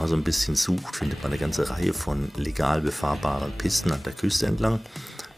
mal so ein bisschen sucht, findet man eine ganze Reihe von legal befahrbaren Pisten an der Küste entlang.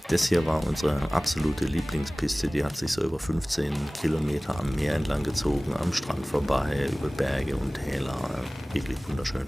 Das hier war unsere absolute Lieblingspiste. Die hat sich so über 15 Kilometer am Meer entlang gezogen, am Strand vorbei, über Berge und Täler. Wirklich wunderschön.